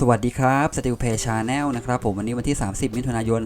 สวัสดีครับสติลเพย์ชาแนลนะครับผมวันนี้วันที่ 30 มิถุนายน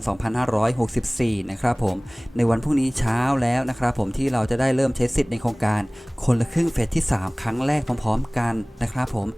2564 นะครับผมในวันพรุ่งนี้เช้าแล้วนะครับผมที่เราจะได้เริ่มใช้สิทธิ์ในโครงการคนละครึ่งเฟสที่ 3 ครั้งแรกพร้อมๆกันนะครับผม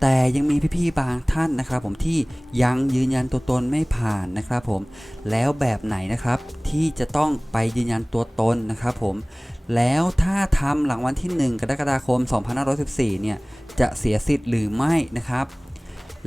แต่ยังมีพี่ๆบางท่านนะครับผมที่ยังยืนยันตัวตนไม่ผ่านนะครับผมแล้วแบบไหนนะครับที่จะต้องไปยืนยันตัวตนนะครับผมแล้วถ้าทำหลังวันที่ 1 กรกฎาคม 2514 เนี่ยจะเสียสิทธิ์หรือไม่นะครับ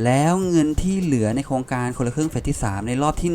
แล้วเงินที่เหลือในโครงการคนละครึ่งเฟสที่ 3 ในรอบที่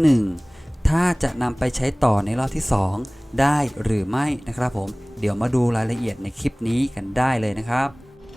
1 ถ้าจะนำไปใช้ต่อในรอบที่ 2 ได้หรือไม่นะครับผม เดี๋ยวมาดูรายละเอียดในคลิปนี้กันได้เลยนะครับ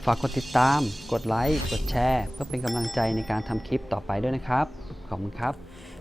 ฝากกดติดตาม กดไลค์ กดแชร์ เพื่อเป็นกำลังใจในการทำคลิปต่อไปด้วยนะครับ ขอบคุณครับ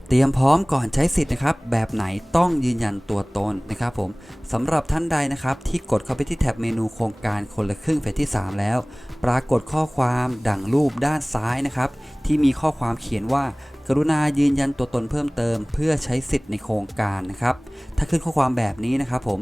เตรียมพร้อมก่อนใช้สิทธิ์นะครับ แบบไหนต้องยืนยันตัวตนนะครับผมสำหรับท่านใดนะครับ ที่กดเข้าไปที่แท็บเมนูโครงการคนละครึ่งเฟสที่ 3 แล้ว ปรากฏข้อความดังรูปด้านซ้ายนะครับ ที่มีข้อความเขียนว่า กรุณายืนยันตัวตนเพิ่มเติม เพื่อใช้สิทธิ์ในโครงการนะครับถ้าขึ้นข้อความแบบนี้นะครับผม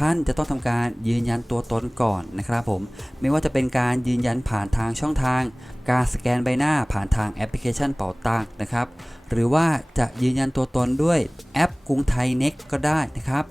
ท่านจะต้องทำการยืนยันตัวตนก่อนนะครับผม ไม่ว่าจะเป็นการยืนยันผ่านทางช่องทาง การสแกนใบหน้าผ่านทางแอปพลิเคชันเป๋าตังนะครับ หรือว่าจะยืนยันตัวตนด้วยแอปกรุงไทยเน็กก็ได้นะครับ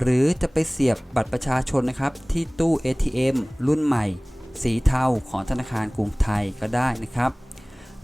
หรือจะไปเสียบบัตรประชาชนนะครับที่ตู้ ATM รุ่นใหม่ สีเทาของธนาคารกรุงไทยก็ได้นะครับ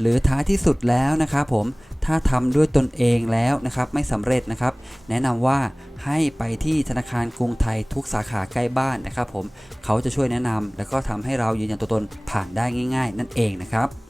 หรือท้ายที่สุดแล้วนะครับผม ถ้าทำด้วยตนเองแล้วนะครับไม่สำเร็จนะครับ แนะนำว่าให้ไปที่ธนาคารกรุงไทยทุกสาขาใกล้บ้านนะครับผมเขาจะช่วยแนะนำแล้วก็ทำให้เรายืนยันตัวตนผ่านได้ง่าย ๆ นั่นเองนะครับ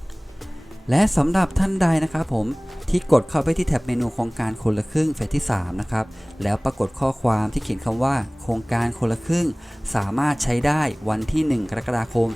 และสำหรับท่านใดนะครับผมที่กดเข้าไปที่แท็บเมนูโครงการคนละครึ่งเฟสที่ 3 นะครับ แล้วปรากฏข้อความที่เขียนคำว่า โครงการคนละครึ่ง สามารถใช้ได้วันที่ 1 กรกฎาคม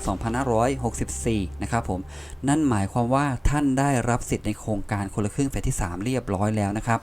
2564 นะครับผม นั่นหมายความว่าท่านได้รับสิทธิ์ในโครงการคนละครึ่งเฟสที่ 3 เรียบร้อยแล้วนะครับ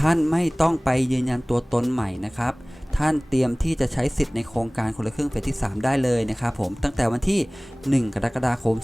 ท่านไม่ต้องไปยืนยันตัวตนใหม่นะครับ ท่านเตรียมที่จะใช้สิทธิ์ในโครงการคนละครึ่งเฟสที่ 3 ได้เลยนะครับผมตั้งแต่วันที่ 1 กรกฎาคม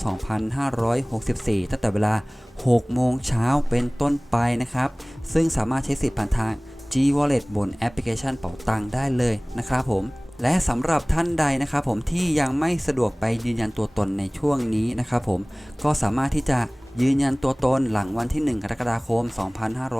2564 ตั้งแต่เวลา 6 โมงเช้าเป็นต้นไปนะครับ ซึ่งสามารถใช้สิทธิ์ผ่านทาง G Wallet บนแอปพลิเคชันเป๋าตังได้เลยนะครับผมและสำหรับท่านใดนะครับผมที่ยังไม่สะดวกไปยืนยันตัวตนในช่วงนี้นะครับผมก็สามารถที่จะยืนยันตัวตนหลังวันที่ 1 กรกฎาคม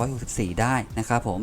2564 ได้นะครับผม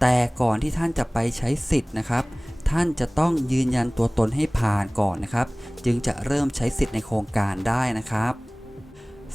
แต่ก่อนที่ท่านจะไปใช้สิทธิ์นะครับ ท่านจะต้องยืนยันตัวตนให้ผ่านก่อนนะครับ จึงจะเริ่มใช้สิทธิ์ในโครงการได้นะครับ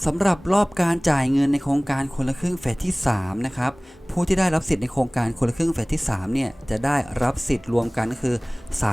สำหรับรอบการจ่ายเงินในโครงการคนละครึ่งเฟสที่3นะครับผู้ที่ได้รับสิทธิ์ในโครงการคนละครึ่งเฟสที่3เนี่ยจะได้รับสิทธิ์รวมกันคือ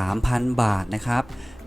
3,000 บาทนะครับ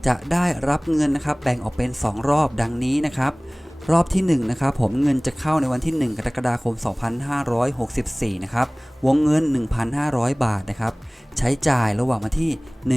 จะได้รับเงินนะครับแบ่งออกเป็น 2 รอบดังนี้นะครับ รอบที่1นะครับผมเงินจะเข้าในวันที่ 1 กรกฎาคม 2564 นะครับ วงเงิน 1,500 บาทนะครับ ใช้จ่ายระหว่างวันที่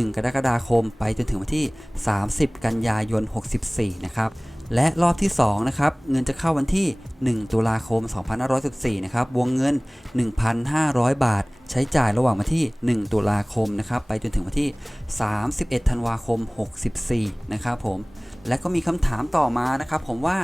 1 กรกฎาคมไปจนถึงวันที่ 30 กันยายน 64 นะครับ และรอบที่2นะครับเงินจะเข้าวันที่ 1 ตุลาคม 2514นะครับวงเงิน 1,500 บาท ใช้จ่ายระหว่างวันที่ 1 ตุลาคมนะครับไปจนถึงวันที่ 31 ธันวาคม 64นะครับผมและก็มีคำถามต่อมานะครับผมว่า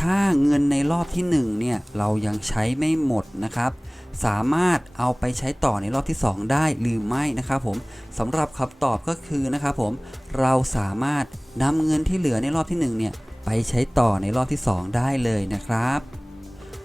ถ้าเงินในรอบที่ 1เนี่ยเรายังใช้ไม่หมดนะครับสามารถเอาไปใช้ต่อในรอบที่ 2 ได้หรือไม่นะครับผมสำหรับคำตอบก็คือนะครับผมเราสามารถนำเงินที่เหลือในรอบที่1เนี่ย ไปใช้ต่อในรอบที่ 2 ได้เลยนะครับ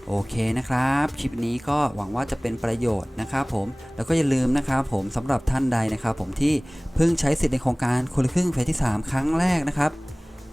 โอเคนะครับ คลิปนี้ก็หวังว่าจะเป็นประโยชน์นะครับผม แล้วก็อย่าลืมนะครับผมสำหรับท่านใดนะครับผมที่เพิ่งใช้สิทธิ์ในโครงการคนละครึ่งเฟสที่ 3 ครั้งแรกนะครับ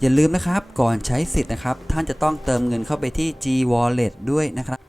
อย่าลืมนะครับก่อนใช้สิทธิ์นะครับ ท่านจะต้องเติมเงินเข้าไปที่ G Wallet ด้วยนะครับ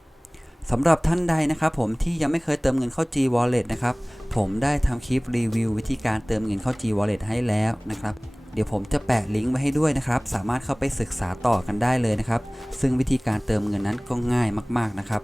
สำหรับท่านใดนะครับผมที่ยังไม่เคยเติมเงินเข้า G Wallet นะครับ ผมได้ทำคลิปรีวิววิธีการเติมเงินเข้า G Wallet ให้แล้วนะครับ ดี๋ยวผมจะแปะลิงก์ไว้ให้ด้วยนะครับ สามารถเข้าไปศึกษาต่อกันได้เลยนะครับ ซึ่งวิธีการเติมเงินนั้นก็ง่ายมากๆนะครับ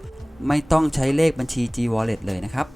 ไม่ต้องใช้เลขบัญชี G Wallet เลยนะครับ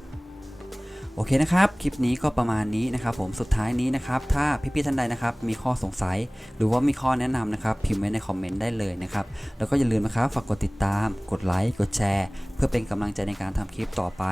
โอเคนะครับ คลิปนี้ก็ประมาณนี้นะครับผม สุดท้ายนี้นะครับ ถ้าพี่ๆท่านใดนะครับ มีข้อสงสัย หรือว่ามีข้อแนะนำนะครับ พิมพ์ไว้ในคอมเมนต์ได้เลยนะครับ แล้วก็อย่าลืมนะครับ ฝากกดติดตาม กดไลค์ กดแชร์ เพื่อเป็นกำลังใจในการทำคลิปต่อไป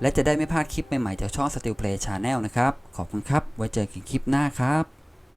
และจะได้ไม่พลาดคลิปใหม่ๆจากช่อง Still Play Channel นะครับ ขอบคุณครับ ไว้เจอกันคลิปหน้าครับ